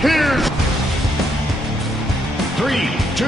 Here's three, two,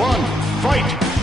one, fight!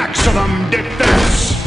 Maximum defense!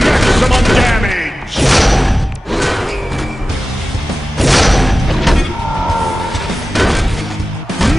Maximum damage!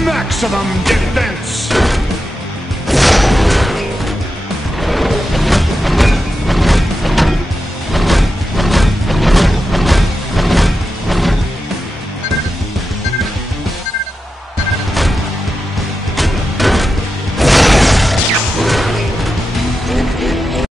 Maximum damage!